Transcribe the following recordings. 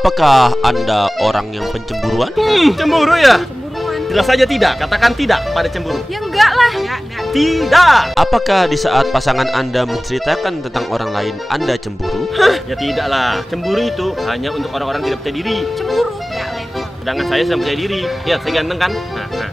Apakah Anda orang yang pencemburuan? Hmm, cemburu ya? Cemburuan. Jelas saja tidak. Katakan tidak pada cemburu. Ya enggak lah. Enggak, enggak. Tidak. Apakah di saat pasangan Anda menceritakan tentang orang lain Anda cemburu? Ya tidak lah. Cemburu itu hanya untuk orang-orang tidak percaya diri. Cemburu. Enggak level. Sedangkan saya sedang percaya diri. Ya, saya ganteng kan? Nah, nah.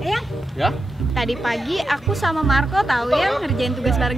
Eyang, Ya? tadi pagi aku sama Marco tahu ya ngerjain tugas bareng.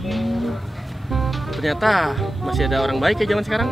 Ternyata masih ada orang baik ya zaman sekarang.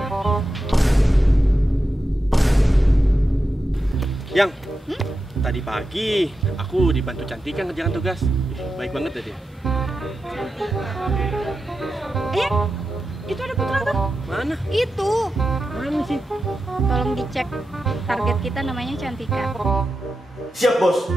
Yang tadi pagi aku dibantu Cantika ngerjakan tugas. Baik banget ya dia. Eyang, itu ada putra tuh. Mana? Itu. Mana sih? Tolong dicek target kita namanya Cantika. Siap bos.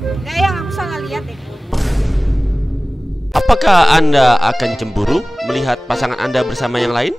Enggak yang aku salah lihat deh. Apakah Anda akan cemburu melihat pasangan Anda bersama yang lain?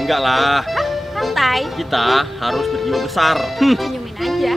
Enggak lah. Santai, Kita harus berjiwa besar. Hmm, senyumin aja.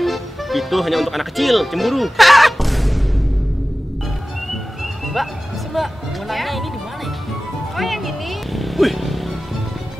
itu hanya untuk anak kecil, cemburu. Mbak, sih mbak, mau nanya ini di mana ya? Oh yang ini. Wih,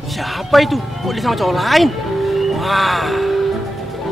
siapa itu? Kok dia sama cowok lain? Wah,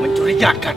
mencurigakan.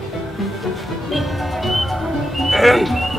Masih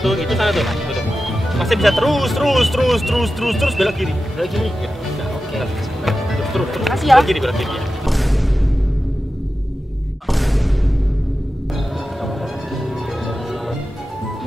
Itu itu sana tuh. Masih bisa terus, terus, terus, terus, terus, terus belok kiri. Belok kiri. Ya, udah, oke. Terus, terus, terus. Makasih ya. Belok kiri, belok kiri. ya.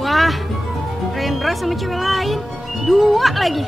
Wah, Rendra sama cewek lain. Dua lagi.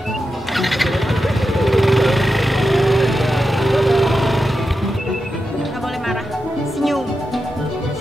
Boleh marah. Senyum.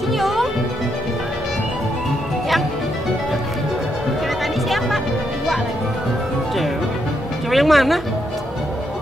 Senyum. Yang. Dua lagi. Cewek? Cewek yang mana?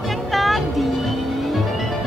Yang tadi.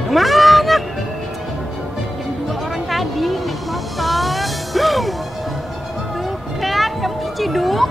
Yang mana? Yang dua orang tadi naik motor. Tuh kan, kamu diciduk.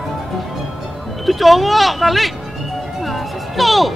Itu cowok kali. Masa sih? Tuh.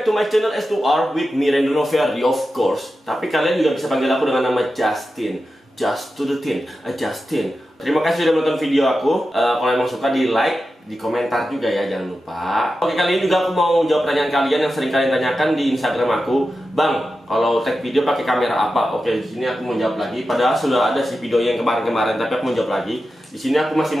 Channel S2R with me Randy Noviardi of course. Tapi kalian juga bisa panggil aku dengan nama Justin. Just to the tin, uh, Justin. Terima kasih sudah menonton video aku. Uh, kalau emang suka di like, di komentar juga ya, jangan lupa. Oke kali ini juga aku mau jawab pertanyaan kalian yang sering kalian tanyakan di Instagram aku. Bang, kalau tag video pakai kamera apa? Oke, di sini aku mau jawab lagi. Padahal sudah ada sih video yang kemarin-kemarin, tapi aku mau jawab lagi. Di sini aku masih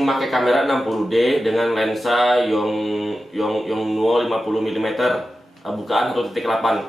memakai kamera 60D dengan lensa Yong Yong Yongnuo 50 mm bukaan 1.8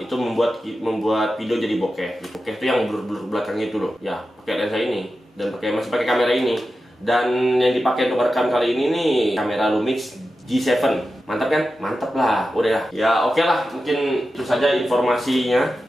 itu membuat membuat video jadi bokeh. Bokeh itu yang blur-blur belakangnya itu loh. Ya, pakai lensa ini dan pakai masih pakai kamera ini. Dan yang dipakai untuk rekam kali ini nih kamera Lumix G7. Mantap kan? Mantap lah. Udah ya. Ya, oke lah. Mungkin itu saja informasinya.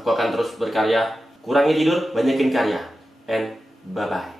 Aku akan terus berkarya. Kurangi tidur, banyakin karya. And bye bye.